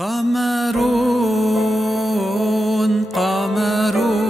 قمرون قمرون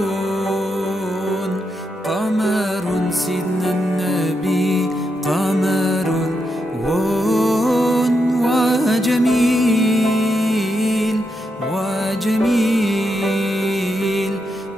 قمر سيدنا النبي قمر وجميل وجميل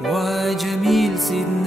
وجميل سيدنا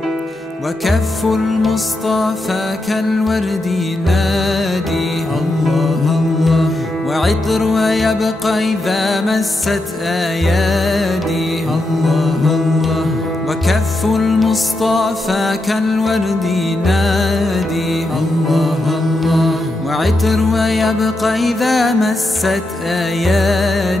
وكف المصطفى كالورد نادي. الله الله. وعطر ويبقى إذا مست أيادي. الله الله. وكف المصطفى كالورد نادي. الله الله. وعطر ويبقى إذا مست أيادي.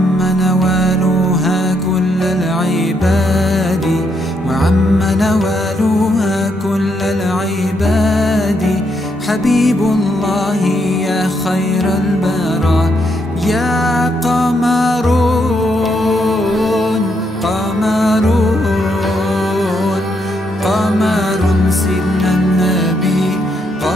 وعم نوالها كل العباد وعم نوالها كل العباد. حبيب الله يا خير البرى يا قمرون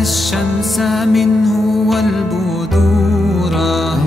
الشمس منه والبدورا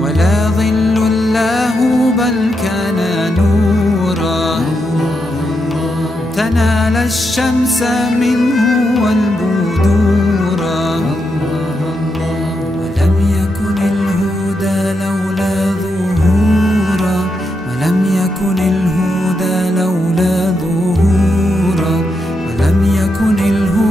ولا ظل له بل كان نورا. تنال الشمس منه والبدورا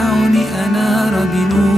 الكون أنار بنور